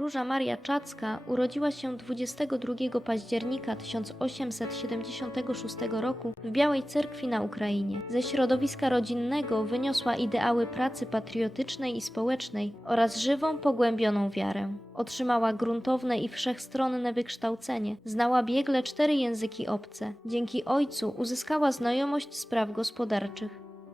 Róża Maria Czacka urodziła się 22 października 1876 roku w Białej Cerkwi na Ukrainie. Ze środowiska rodzinnego wyniosła ideały pracy patriotycznej i społecznej oraz żywą, pogłębioną wiarę. Otrzymała gruntowne i wszechstronne wykształcenie, znała biegle cztery języki obce. Dzięki ojcu uzyskała znajomość spraw gospodarczych.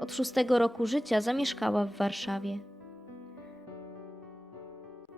Od szóstego roku życia zamieszkała w Warszawie.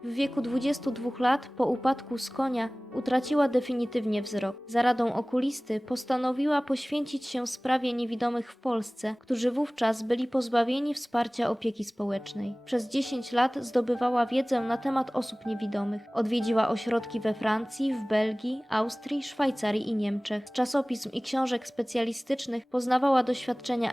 W wieku 22 lat po upadku z konia utraciła definitywnie wzrok. Za radą okulisty postanowiła poświęcić się sprawie niewidomych w Polsce, którzy wówczas byli pozbawieni wsparcia opieki społecznej. Przez 10 lat zdobywała wiedzę na temat osób niewidomych. Odwiedziła ośrodki we Francji, w Belgii, Austrii, Szwajcarii i Niemczech. Z czasopism i książek specjalistycznych poznawała doświadczenia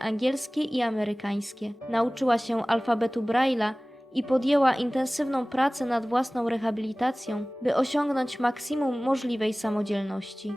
angielskie i amerykańskie. Nauczyła się alfabetu Braille'a i podjęła intensywną pracę nad własną rehabilitacją, by osiągnąć maksimum możliwej samodzielności.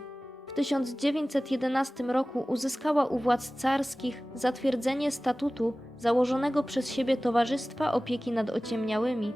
W 1911 roku uzyskała u władz carskich zatwierdzenie statutu założonego przez siebie Towarzystwa Opieki nad Ociemniałymi,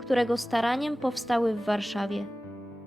którego staraniem powstały w Warszawie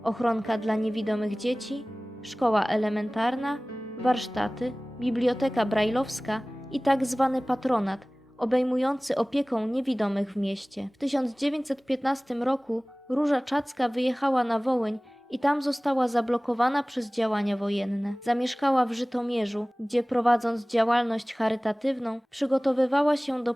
ochronka dla niewidomych dzieci, szkoła elementarna, warsztaty, biblioteka brajlowska i tak zwany patronat, obejmujący opieką niewidomych w mieście. W 1915 roku Róża Czacka wyjechała na Wołyń i tam została zablokowana przez działania wojenne. Zamieszkała w Żytomierzu, gdzie prowadząc działalność charytatywną, przygotowywała się do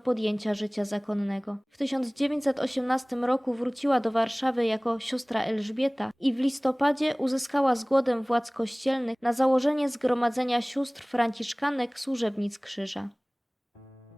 podjęcia życia zakonnego. W 1918 roku wróciła do Warszawy jako siostra Elżbieta i w listopadzie uzyskała zgodę władz kościelnych na założenie Zgromadzenia Sióstr Franciszkanek Służebnic Krzyża.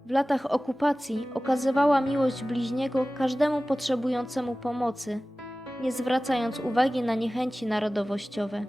W latach okupacji okazywała miłość bliźniego każdemu potrzebującemu pomocy, nie zwracając uwagi na niechęci narodowościowe.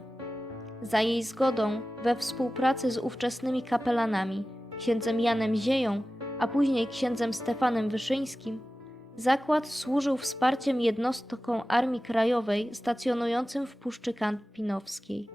Za jej zgodą, we współpracy z ówczesnymi kapelanami, księdzem Janem Zieją, a później księdzem Stefanem Wyszyńskim, zakład służył wsparciem jednostkom Armii Krajowej stacjonującym w Puszczy Kampinowskiej.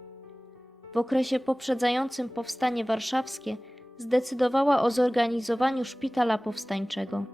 W okresie poprzedzającym powstanie warszawskie zdecydowała o zorganizowaniu szpitala powstańczego.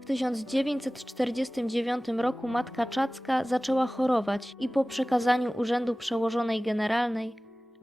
W 1949 roku matka Czacka zaczęła chorować i po przekazaniu urzędu przełożonej generalnej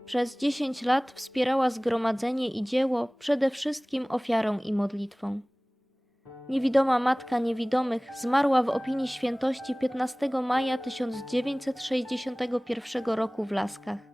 przez 10 lat wspierała zgromadzenie i dzieło przede wszystkim ofiarą i modlitwą. Niewidoma matka niewidomych zmarła w opinii świętości 15 maja 1961 roku w Laskach.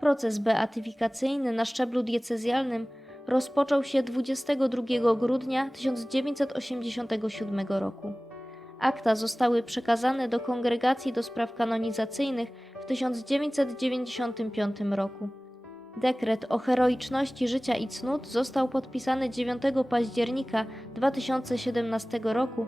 Proces beatyfikacyjny na szczeblu diecezjalnym rozpoczął się 22 grudnia 1987 roku. Akta zostały przekazane do Kongregacji do Spraw Kanonizacyjnych w 1995 roku. Dekret o heroiczności życia i cnót został podpisany 9 października 2017 roku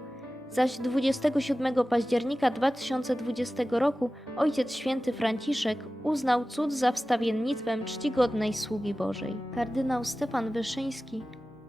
zaś 27 października 2020 roku Ojciec Święty Franciszek uznał cud za wstawiennictwem czcigodnej sługi Bożej. Kardynał Stefan Wyszyński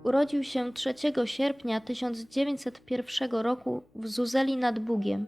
urodził się 3 sierpnia 1901 roku w Zuzeli nad Bugiem,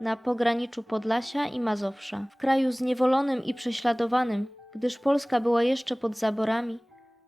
na pograniczu Podlasia i Mazowsza, w kraju zniewolonym i prześladowanym, gdyż Polska była jeszcze pod zaborami.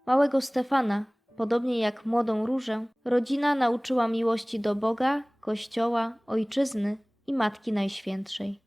Małego Stefana, podobnie jak młodą różę, rodzina nauczyła miłości do Boga Kościoła, Ojczyzny i Matki Najświętszej.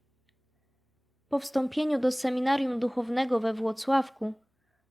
Po wstąpieniu do seminarium duchownego we Włocławku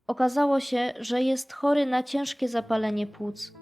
okazało się, że jest chory na ciężkie zapalenie płuc.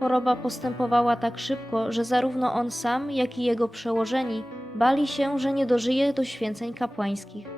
Choroba postępowała tak szybko, że zarówno on sam, jak i jego przełożeni bali się, że nie dożyje do święceń kapłańskich.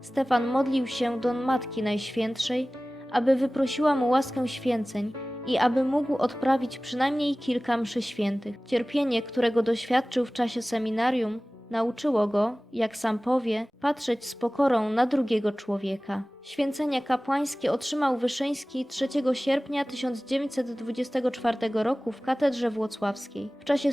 Stefan modlił się do Matki Najświętszej, aby wyprosiła mu łaskę święceń i aby mógł odprawić przynajmniej kilka mszy świętych. Cierpienie, którego doświadczył w czasie seminarium, nauczyło go, jak sam powie, patrzeć z pokorą na drugiego człowieka. Święcenia kapłańskie otrzymał Wyszyński 3 sierpnia 1924 roku w katedrze włocławskiej. W czasie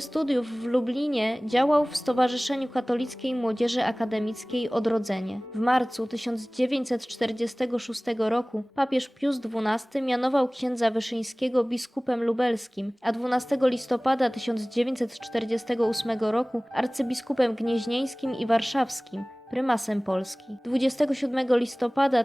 studiów w Lublinie działał w Stowarzyszeniu Katolickiej Młodzieży Akademickiej Odrodzenie. W marcu 1946 roku papież Pius XII mianował księdza Wyszyńskiego biskupem lubelskim, a 12 listopada 1948 roku arcybiskupem gnieźnieńskim i warszawskim, prymasem Polski. 27 listopada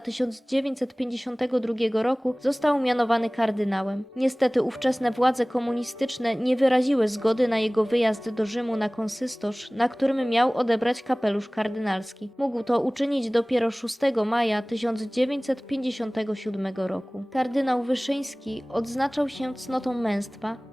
1952 roku został mianowany kardynałem. Niestety ówczesne władze komunistyczne nie wyraziły zgody na jego wyjazd do Rzymu na konsystosz, na którym miał odebrać kapelusz kardynalski. Mógł to uczynić dopiero 6 maja 1957 roku. Kardynał Wyszyński odznaczał się cnotą męstwa,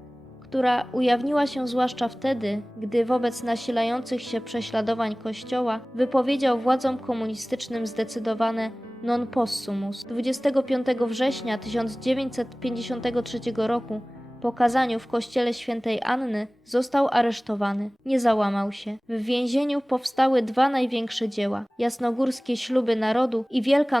która ujawniła się zwłaszcza wtedy, gdy wobec nasilających się prześladowań Kościoła wypowiedział władzom komunistycznym zdecydowane non possumus. 25 września 1953 roku po kazaniu w kościele świętej Anny został aresztowany. Nie załamał się. W więzieniu powstały dwa największe dzieła: Jasnogórskie śluby narodu i Wielka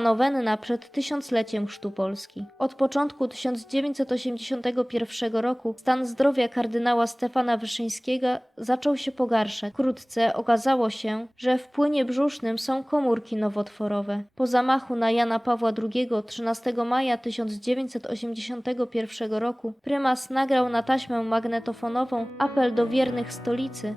Nowenna przed tysiącleciem chrztu Polski. Od początku 1981 roku stan zdrowia kardynała Stefana Wyszyńskiego zaczął się pogarszać. Wkrótce okazało się, że w płynie brzusznym są komórki nowotworowe. Po zamachu na Jana Pawła II 13 maja 1981 roku prymas nagrał na taśmę magnetofonową apel do wiernych stolicy,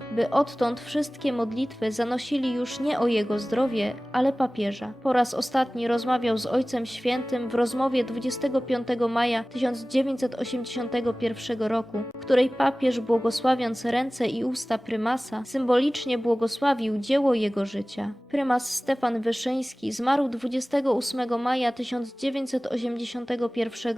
by odtąd wszystkie modlitwy zanosili już nie o jego zdrowie, ale papieża. Po raz ostatni rozmawiał z Ojcem Świętym w rozmowie 25 maja 1981 roku, w której papież błogosławiąc ręce i usta prymasa symbolicznie błogosławił dzieło jego życia. Prymas Stefan Wyszyński zmarł 28 maja 1981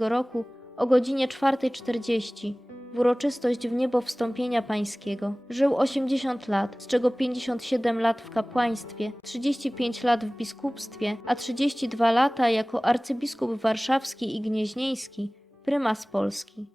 roku o godzinie 4.40 w uroczystość w niebo wstąpienia pańskiego. Żył 80 lat, z czego 57 lat w kapłaństwie, 35 lat w biskupstwie, a 32 lata jako arcybiskup warszawski i gnieźnieński, prymas Polski.